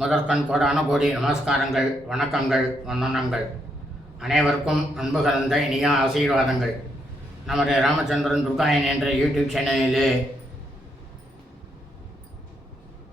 முதற்கண் கோடான கோடி நமஸ்காரங்கள் வணக்கங்கள் வந்தனங்கள். அனைவருக்கும் அன்பு கலந்த இனிய ஆசீர்வாதங்கள். நமது ராமச்சந்திரன் துர்காயன் என்ற யூடியூப் சேனலிலே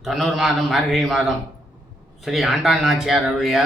தொண்ணூறு மாதம் மார்கழி மாதம் ஸ்ரீ ஆண்டாள் நாச்சியார் அருளிய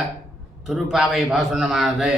திருப்பாவை பாசுரமானது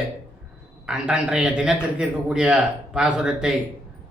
அன்றன்றைய தினத்திற்கு இருக்கக்கூடிய பாசுரத்தை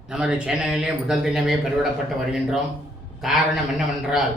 நமது சேனலிலே முதல் தினமே பெருவிடப்பட்டு வருகின்றோம். காரணம் என்னவென்றால்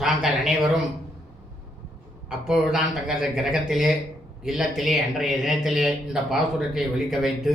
தாங்கள் அனைவரும் அப்பொழுதுதான் தங்களது கிரகத்திலே இல்லத்திலே அன்றைய தினத்திலே இந்த பாசுரத்தை ஒழிக்க வைத்து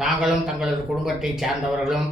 தாங்களும் தங்களது குடும்பத்தை சார்ந்தவர்களும்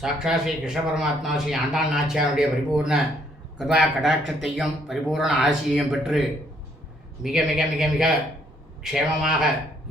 சாக்ஷா ஸ்ரீ கிருஷ்ண பரமாத்மா ஸ்ரீ ஆண்டாள் நாச்சியாருடைய பரிபூர்ண கிருபா கடாட்சத்தையும் பரிபூர்ண ஆசியையும் பெற்று மிக மிக மிக மிக க்ஷேமமாக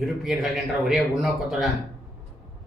இருப்பீர்கள் என்ற ஒரே உள்நோக்கத்துடன்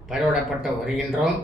பயிரிடப்பட்டு வருகின்றோம்.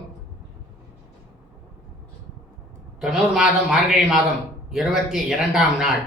தொண்ணூறு மாதம் மார்கழி மாதம் இருபத்தி இரண்டாம் நாள்.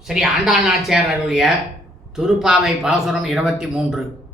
ஸ்ரீ ஆண்டாநாச்சியார் அருளிய திருப்பாவை பாசுரம் இருபத்தி மூன்று.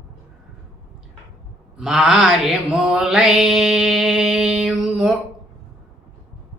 மாறி மூலை மு-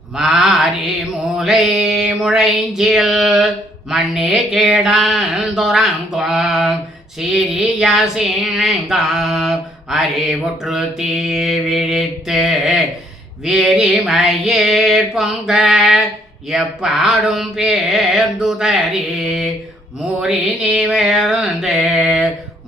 மாறி மூலை முழைஞ்சில் மண்ணே கேடாந்துறங்கும் சிறிய சிங்கம் அறிவுற்று தீ விழித்து வெறிமையேர் பொங்க எப்பாடும் பேர்ந்துதறி மூறி நிமிர்ந்து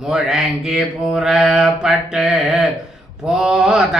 முழங்கி புறப்பட்டு போத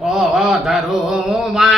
போதருமா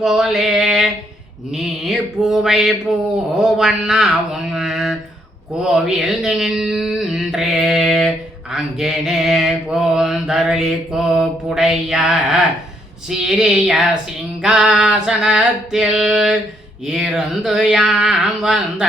போலே நீ பூவை பூவண்ணா உன் கோவில் நின்றே அங்கேனே போந்தரளி கோப்புடைய சிறிய சிங்காசனத்தில் இருந்து யாம் வந்த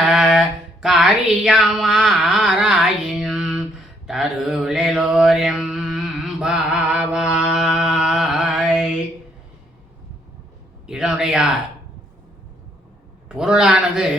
காரியமாராயின் தருளிலோரியம் பாவாய் இதனுடைய பொருளானது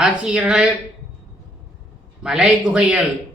ஆசிரியர்கள் மலை குகையில்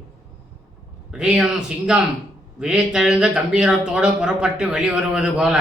சிங்கம் விழித்தெழுந்த கம்பீரத்தோடு புறப்பட்டு வெளிவருவது போல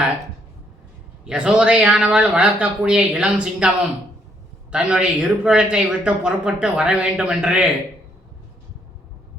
யசோதையானவள் வளர்க்கக்கூடிய இளம் சிங்கமும் தன்னுடைய இருப்பிடத்தை விட்டு புறப்பட்டு வர வேண்டும் என்று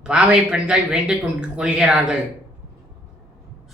பாவை பெண்கள் வேண்டிக் கொள்கிறார்கள்.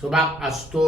சுபா அஸ்து.